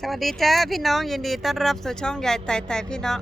สวัสดีจ้าพี่น้องยินดีต้อนรับสู่ช่องยายไต่ไต่พี่น้อง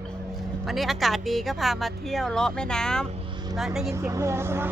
วันนี้อากาศดีก็พามาเที่ยวเลาะแม่น้ำแล้วได้ยินเสียงเรือแล้วพี่น้อง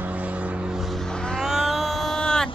อ่าน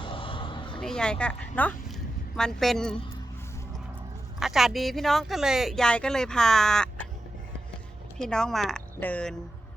วันนี้ยายก็เนาะมันเป็นอากาศดีพี่น้องก็เลยยายก็เลยพา พี่น้องมาเดิน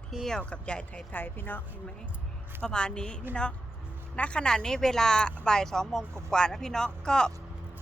เที่ยวกับยายไทยๆพี่น้องเห็นไหมประมาณนี้พี่น้องณขณะนี้เวลาบ่ายสองโมงกว่าๆนะพี่น้องก็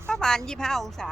ประมาณยี่ห้าองศา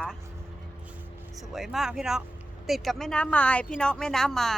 สวยมากพี่น้อง ติดกับแม่น้ำไม้พี่น้องแม่น้ำไม้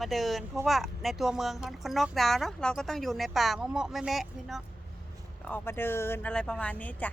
มาเดิน เพราะว่าในตัวเมืองเขาเขานอกดาวเนาะเราก็ต้องอยู่ในป่าเมาะๆแม่พี่น้องก็ออกมาเดินอะไรประมาณนี้จ้ะ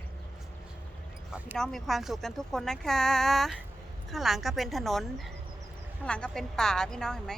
ขอพี่น้องมีความสุขกันทุกคนนะคะ ข้างหลังก็เป็นถนน ข้างหลังก็เป็นป่าพี่น้องเห็นไหม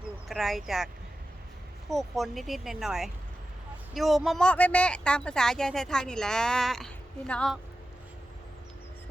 อยู่ไกลจากผู้คนนิดๆหน่อยๆอยู่เมาะๆแม่ตามภาษายายไทยๆนี่แหละพี่น้อง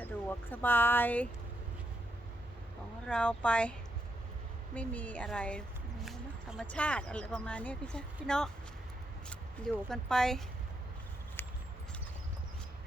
ะดวกสบาย ของเราไปไม่มีอะไรธรรมชาติอะไรประมาณนี้พี่ชพี่เน้องอยู่กันไป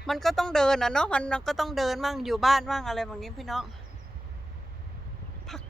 มันก็ต้องเดินอะเนาะมันก็ต้องเดินมั่งอยู่บ้านมั่งอะไรแบบนี้พี่น้อง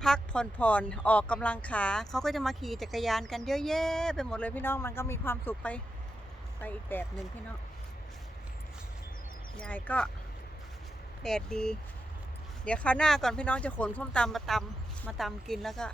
พักๆผ่อนๆออกกำลังขาเขาก็จะมาขี่จักรยานกันเยอะแยะไปหมดเลยพี่น้องมันก็มีความสุขไปไปอีกแบบหนึ่งพี่น้องยายก็ แดดดี เดี๋ยวคราวหน้าก่อนพี่น้องจะขนส้มตำมาตำมาตำกินแล้วก็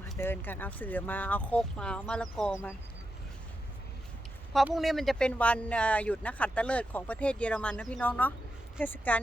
มาเดินกันเอาเสือมาเอาโคกมาเอามะละกอมาเพราะพรุ่งนี้มันจะเป็นวันหยุดนักขัดตฤกษ์ของประเทศเยอรมันนะพี่น้องเนาะเทศกาล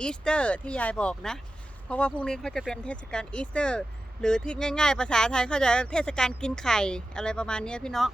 อีสเตอร์ที่ยายบอกนะ เพราะว่าพรุ่งนี้เขาจะเป็นเทศกาลอีสเตอร์ หรือที่ง่าย ๆ ภาษาไทยเขาจะเทศกาลกินไข่อะไรประมาณนี้พี่น้อง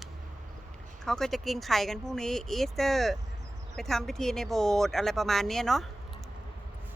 เขาก็จะกินไข่กันพรุ่งนี้อีสเตอร์ ไปทำพิธีในโบสถ์อะไรประมาณเนี้เนาะ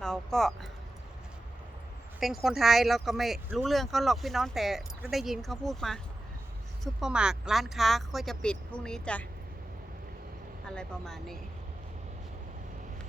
เราก็ เป็นคนไทยเราก็ไม่รู้เรื่องเขาหรอกพี่น้องแต่ก็ได้ยินเขาพูดมาซุปเปอร์มาร์ทร้านค้าเขาก็จะปิดพรุ่งนี้จ้ะอะไรประมาณนี้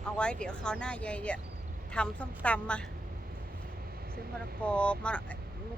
เอาไว้เดี๋ยวเขาหน้ายายจะทำส้มตำมาซื้อมะละกอมา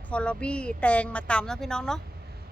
คอลบี้แตงมาตำนะพี่น้องเนาะ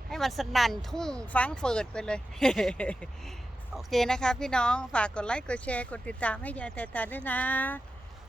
ให้มันสนั่นทุ่งฟังเฟิดไปเลย โอเคนะคะพี่น้องฝากกดไลค์กดแชร์กดติดตามให้ยายแต่ตาด้วยนะ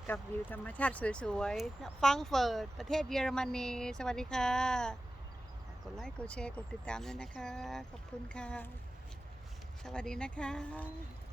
กับวิวธรรมชาติสวยๆฟังเฟิร์ดประเทศเยอรมนี สวัสดีค่ะ กดไลค์กดแชร์กดติดตามด้วยนะคะ ขอบคุณค่ะ สวัสดีนะคะ